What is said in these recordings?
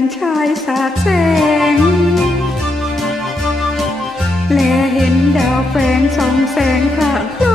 นชายสาดแสง แลเห็นดาวแฝงส่องแสงข้าง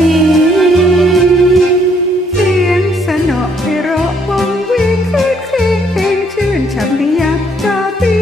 สีเสียงสนอไปเราะวงเวียนคลืดคลีเพลงชื่นฉับนิยับตาปี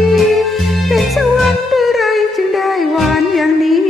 เป็นสวรรค์หรือไรจึงได้หวานอย่างนี้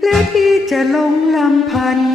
เลือที่จะลงลำพันธ์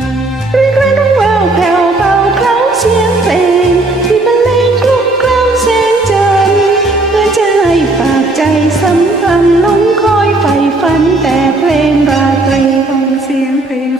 รีกร้องแววแผ่วเบาเคล้าเสียงเพลงที่บรรเลงคลุกเคล้าแสงจันทร์เพื่อจะให้ฝากใจสัมพันธ์ลงคอยใฝ่ฝันแต่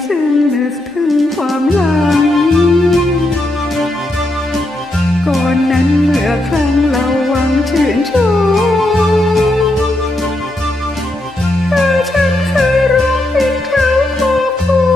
ยงเพลงซึ่งนึกถึงความหลัง ก่อนนั้นเมื่อครั้งเราหวังชื่นชมเธอฉันเคยร้องเพลงเขาโคคู่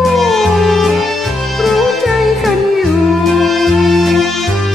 รู้ใจกันอยู่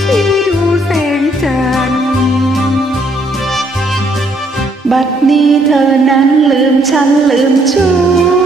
ที่ดูแสงจันทร์บัดนี้เธอนั้นลืมฉันลืมชู้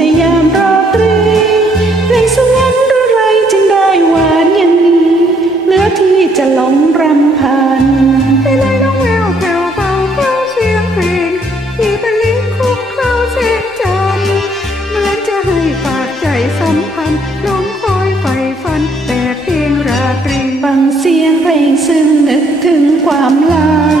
นแต่เพียงราตรีบางเสียงเพลงซึ่งนึกถึงความหลัง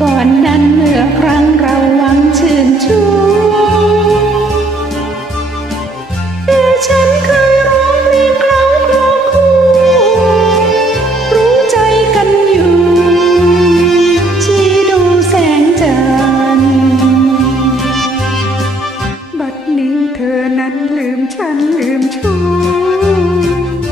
ก่อนนั้นเมื่อครั้งเราหวังชื่นชม